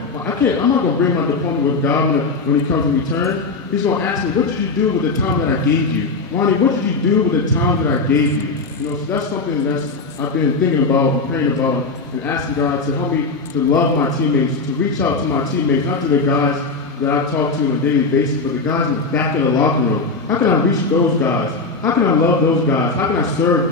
I can't. I'm not gonna bring my diploma with God when, He comes in return. He's gonna ask me, "What did you do with the time that I gave you, Ronny? What did you do with the time that I gave you?" You know, so that's something that's I've been thinking about and praying about and asking God to help me to love my teammates, to reach out to my teammates, not to the guys that I talk to on a daily basis, but the guys in the back of the locker room. How can I reach those guys? How can I love those guys? How can I serve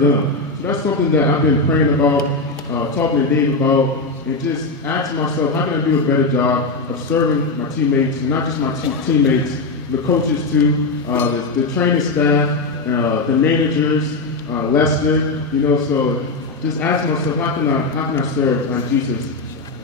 them? So that's something that I've been praying about, uh, talking to Dave about, and just asking myself, how can I do a better job of serving my teammates, and not just my te- teammates, the coaches too, uh, the, the, training staff, uh, the managers, uh, Lester, you know, so just asking myself, how can I, how can I serve like Jesus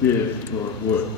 did or would?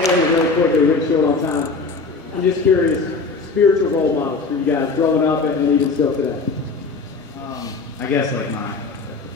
Really short on time. I'm just curious, spiritual role models for you guys growing up and even still today. Um, I guess like my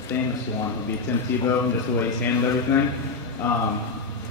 famous one would be Tim Tebow, just the way he's handled everything. Um,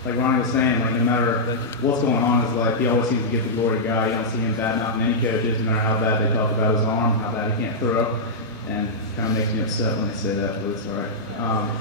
like Ronny was saying, like no matter what's going on in his life, he always seems to give the glory to God. You don't see him bad mouthing any coaches, no matter how bad they talk about his arm, how bad he can't throw. And it kind of makes me upset when they say that, but it's all right. Um,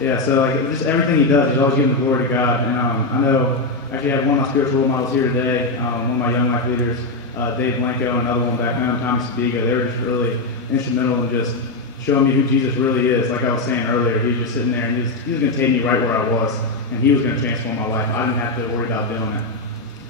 yeah, so like just everything he does, he's always giving the glory to God. And um, I know actually I have one of my spiritual role models here today, um, one of my young life leaders, uh, Dave Blanco, another one back home, Tommy Sabiga. They were just really instrumental in just showing me who Jesus really is. Like I was saying earlier, he was just sitting there and he was, he was going to take me right where I was, and he was going to transform my life. I didn't have to worry about doing it.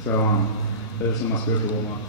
So um, those are some of my spiritual role models.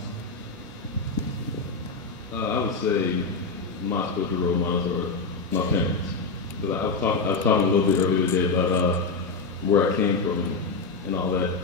Uh, I would say my spiritual role models are my parents. Because I was talking, I was talking a little bit earlier today about uh, where I came from and all that.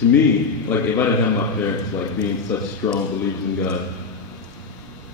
To me, like if I didn't have my parents like being such strong believers in God,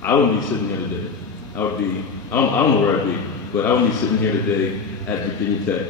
I wouldn't be sitting here today. I would be, I don't, I don't know where I'd be, but I wouldn't be sitting here today at Virginia Tech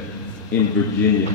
in Virginia.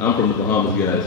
I'm from the Bahamas, guys.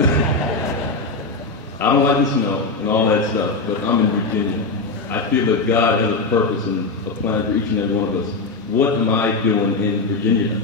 I don't like the snow and all that stuff, but I'm in Virginia. I feel that God has a purpose and a plan for each and every one of us. What am I doing in Virginia?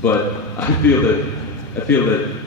But I feel that I feel that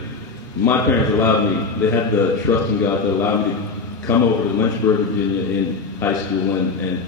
my parents allowed me. They had the trust in God that allowed me to come over to Lynchburg, Virginia, in high school, and and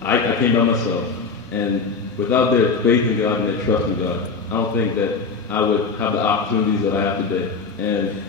I, I came by myself. And without their faith in God and their trust in God, I don't think that I would have the opportunities that I have today. And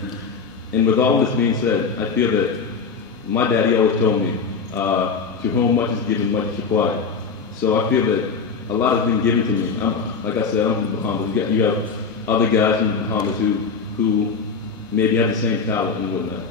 and with all this being said, I feel that my daddy always told me, uh, to whom much is given, much is required. So I feel that a lot has been given to me. I'm, like I said, I'm from the Bahamas. You, got, you have other guys in the Bahamas who, who maybe have the same talent and whatnot.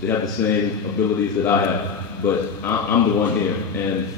They have the same abilities that I have, but I, am the one here. And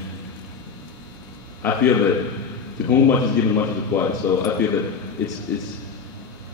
I feel that to whom much is given, much is required. So I feel that it's, it's,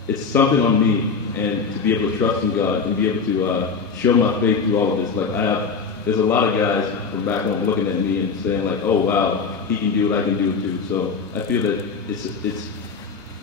it's something on me and to be able to trust in God and be able to uh, show my faith through all of this. Like I have there's a lot of guys from back home looking at me and saying like, oh wow, he can do what I can do too. So I feel that it's it's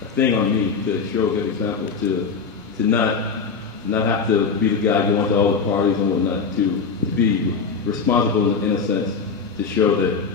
a thing on me to show a good example, to to not not have to be the guy going to all the parties and whatnot, to to be responsible in a sense, to show that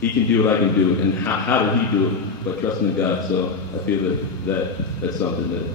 he can do what I can do, and how, how did he do it? By trusting in God. So I feel that, that that's something that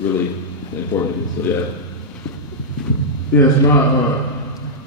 really important me. So yeah. Yes, my uh,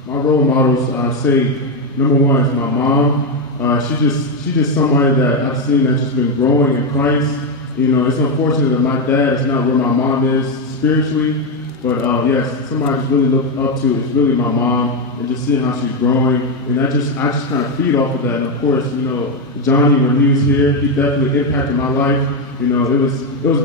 my role models, I say, number one is my mom. Uh, she just she just somebody that I've seen that's just been growing in Christ. You know, it's unfortunate that my dad is not where my mom is spiritually, but uh, yes, somebody I just really look up to is really my mom, and just seeing how she's growing, and I just I just kind of feed off of that. And of course, you know, Johnny when he was here, he definitely impacted my life. You know, it was it was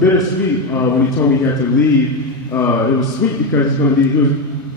bittersweet uh, when he told me he had to leave. Uh, it was sweet because he's going to be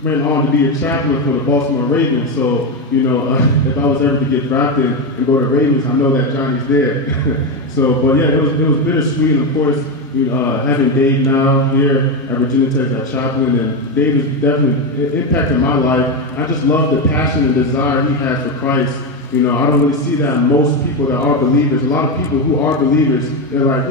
went on to be a chaplain for the Baltimore Ravens. So you know, uh, if I was ever to get drafted and go to Ravens, I know that Johnny's there. so, but yeah, it was it was bittersweet, and of course. You know, uh, having Dave now here at Virginia Tech as chaplain, and Dave has definitely impacted my life. I just love the passion and desire he has for Christ you know, I don't really see that in most people that are believers. A lot of people who are believers, they're like,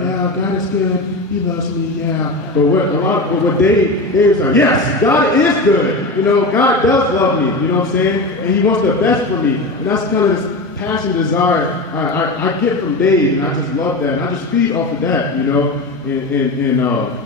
yeah, God is good. He loves me, yeah. But what a lot, but what Dave, Dave's like, yes, God is good. You know, God does love me. You know what I'm saying? And He wants the best for me. And that's kind of this passion, desire I, I, I get from Dave, and I just love that. And I just feed off of that. You know, and and, and uh,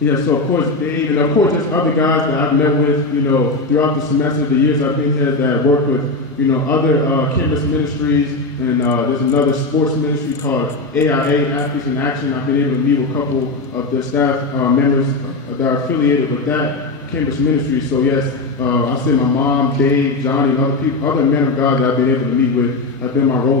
yeah, so of course Dave, and of course there's other guys that I've met with, you know, throughout the semester, the years I've been here that work with, you know, other uh, campus ministries, and uh, there's another sports ministry called AIA, Athletes in Action. I've been able to meet with a couple of the staff uh, members that are affiliated with that campus ministry. So yes, uh, I say my mom, Dave, Johnny, and other people, other men of God that I've been able to meet with have been my role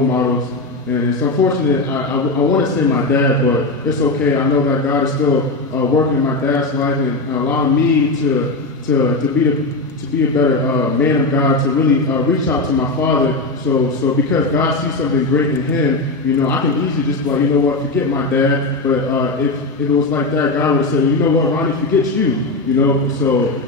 models. And it's unfortunate, I, I, I want to say my dad, but it's okay. I know that God is still uh, working in my dad's life and allowing me to, to, to, be, the, to be a better uh, man of God, to really uh, reach out to my father. So, so because God sees something great in him, you know, I can easily just be like, you know what, forget my dad. But uh, if, if it was like that, God would say, you know what, Ronny, forget you. You know, so,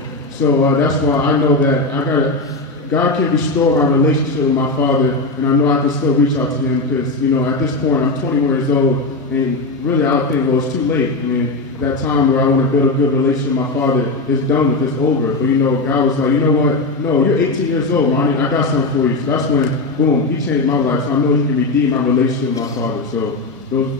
so uh, that's why I know that I got to God can restore my relationship with my father, and I know I can still reach out to him because, you know, at this point, I'm 21 years old, and really, I think, well, it's too late. I mean, that time where I want to build a good relationship with my father is done with, it's over. But, you know, God was like, you know what? No, you're 18 years old, Ronny. I got something for you. So that's when, boom, he changed my life. So I know he can redeem my relationship with my father. So those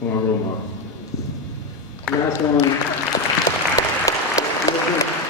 are my role models. Last one.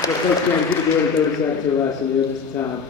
The first game, you can do it in 30 seconds or less, and you have this time.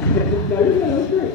No, you're good. That's great.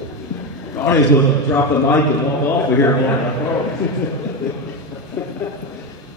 Ronny's going to drop the mic and walk off of here.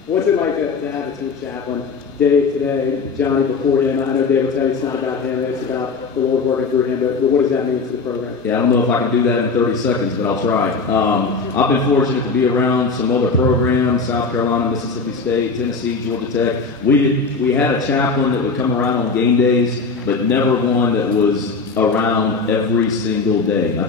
What's it like to, to have a team chaplain? Dave today, Johnny before him. I know Dave will tell you it's not about him, it's about the Lord working through him, but, but what does that mean to the program? Yeah, I don't know if I can do that in 30 seconds, but I'll try. Um, I've been fortunate to be around some other programs, South Carolina, Mississippi State, Tennessee, Georgia Tech. We, did, we had a chaplain that would come around on game days, but never one that was around every single day. I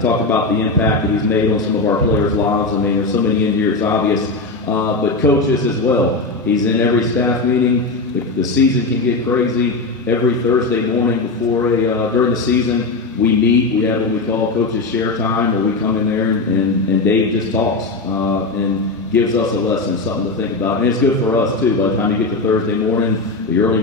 talked about the impact that he's made on some of our players' lives. I mean, there's so many in here, it's obvious. Uh, but coaches as well. He's in every staff meeting. The, the, season can get crazy. Every Thursday morning before a uh, during the season, we meet. We have what we call coaches share time, where we come in there and, and, Dave just talks uh, and gives us a lesson, something to think about. And it's good for us too. By the time you get to Thursday morning, the early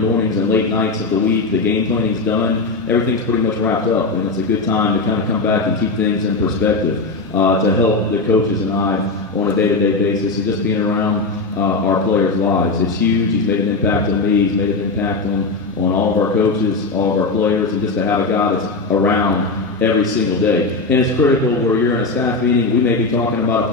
mornings and late nights of the week, the game planning's done. Everything's pretty much wrapped up, and it's a good time to kind of come back and keep things in perspective. Uh, to help the coaches and I on a day-to-day basis and just being around uh, our players' lives. It's huge. He's made an impact on me. He's made an impact on, on all of our coaches, all of our players, and just to have a guy that's around every single day. And it's critical where you're in a staff meeting, we may be talking about a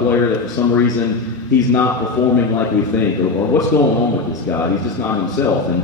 player that for some reason he's not performing like we think, or, or what's going on with this guy. He's just not himself. And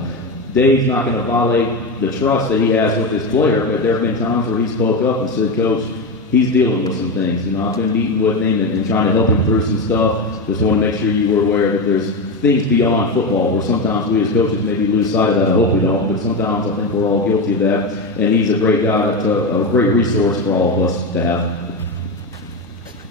Dave's not going to violate the trust that he has with this player, but there have been times where he spoke up and said, Coach, he's dealing with some things. You know, I've been meeting with him and, and, trying to help him through some stuff. Just want to make sure you were aware that there's things beyond football where sometimes we as coaches maybe lose sight of that. I hope we don't, but sometimes I think we're all guilty of that. And he's a great guy, a, a great resource for all of us to have.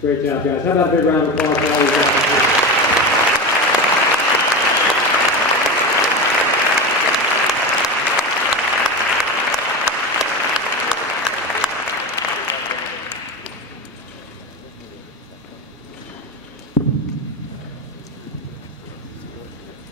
Great job, guys. How about a big round of applause for all these guys?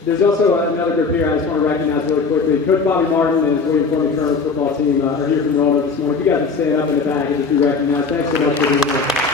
There's also another group here I just want to recognize really quickly. Coach Bobby Martin and his William Fleming Colonel football team uh, are here from Roanoke this morning. If you guys can stand up in the back and just be recognized, thanks so much for being here.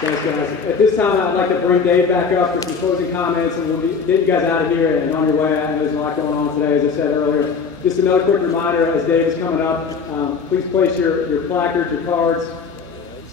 Guys, guys. At this time, I'd like to bring Dave back up for some closing comments, and we'll get you guys out of here and on your way. I know there's a lot going on today, as I said earlier. Just another quick reminder, as Dave is coming up, um, please place your, your placards, your cards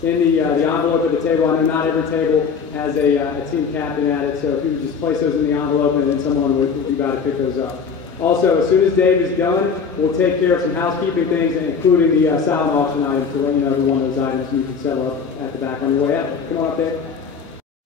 in the, uh, the envelope at the table. I know not every table has a, uh, a team captain at it, so if you would just place those in the envelope, and then someone would be about to pick those up. Also, as soon as Dave is done, we'll take care of some housekeeping things, including the uh, silent auction items, to let you know every one of those items you can settle up at the back on your way out. Come on up, Dave.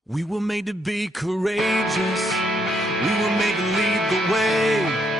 We were made to be courageous. We were made to lead the way.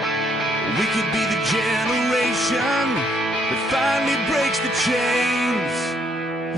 We could be the generation that finally breaks the chains.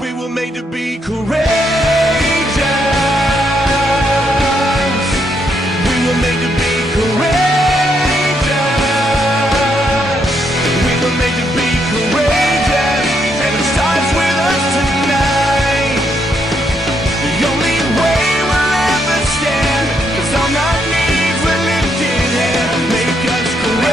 We were made to be courageous. We were made to be courageous.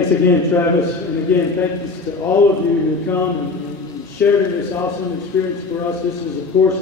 Thanks again, Travis. And again, thanks to all of you who come and and shared in this awesome experience for us. This is, of course,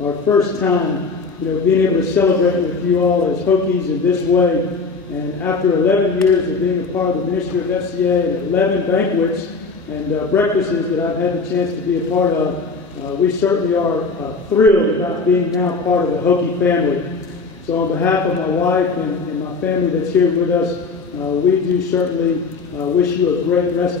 our first time, you know, being able to celebrate with you all as Hokies in this way. And after 11 years of being a part of the ministry of FCA and 11 banquets and uh, breakfasts that I've had the chance to be a part of, uh, we certainly are uh, thrilled about being now part of the Hokie family. So on behalf of my wife and, and my family that's here with us, we do certainly uh, wish you a great rest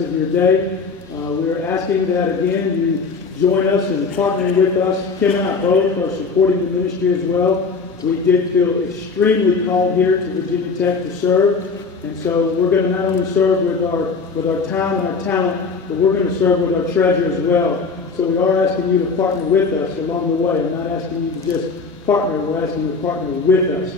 of your day. Uh, we're asking that again you join us in partnering with us. Kim and I both are supporting the ministry as well. We did feel extremely called here to Virginia Tech to serve, and so we're going to not only serve with our with our time and our talent, but we're going to serve with our treasure as well. So we are asking you to partner with us along the way. I'm not asking you to just partner, we're asking you to partner with us.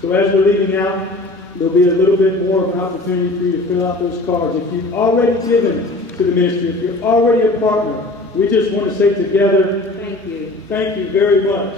So as we're leaving out, there'll be a little bit more of an opportunity for you to fill out those cards. If you've already given to the ministry, if you're already a partner, we just want to say together, Thank you. thank you very much.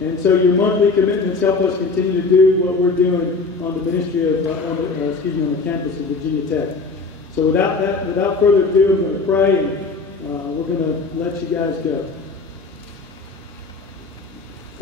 And so your monthly commitments help us continue to do what we're doing on the ministry of, uh, on the, uh, excuse me, on the campus of Virginia Tech. So without that, without further ado, I'm going to pray and uh, we're going to let you guys go.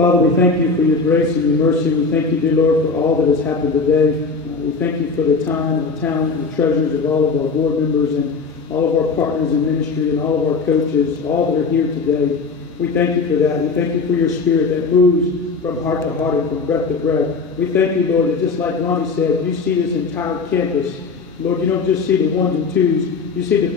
Father, we thank you for your grace and your mercy. We thank you, dear Lord, for all that has happened today. Uh, we thank you for the time and the talent and the treasures of all of our board members and all of our partners in ministry and all of our coaches, all that are here today. We thank you for that. We thank you for your spirit that moves from heart to heart and from breath to breath. We thank you, Lord, that just like Ronny said, you see this entire campus. Lord, you don't just see the ones and twos, you see the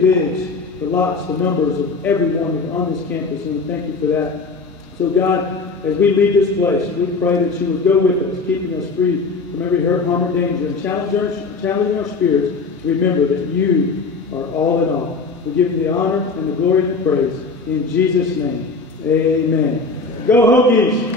bigs, the lots, the numbers of everyone on this campus, and we thank you for that. So, God, as we leave this place, we pray that you would go with us, keeping us free from every hurt, harm, or danger, and challenge our, challenging our spirits remember that you are all in all. We give you the honor and the glory and the praise. In Jesus' name, amen. Go Hokies!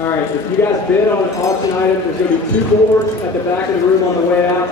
All right, if you guys bid on an auction item, there's going to be two boards at the back of the room on the way out.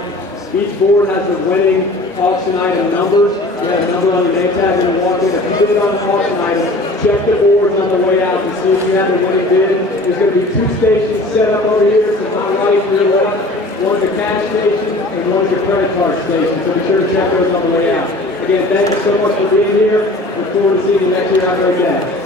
Each board has the winning auction item numbers. You have a number on your name tag when you walk in. If you bid on an auction item, check the boards on the way out to see if you have a winning bid. There's going to be two stations set up over here to my right your left. One's a cash station and one's your credit card station. So be sure to check those on the way out. Again, thank you so much for being here. Look forward to seeing you next year. Have a great day.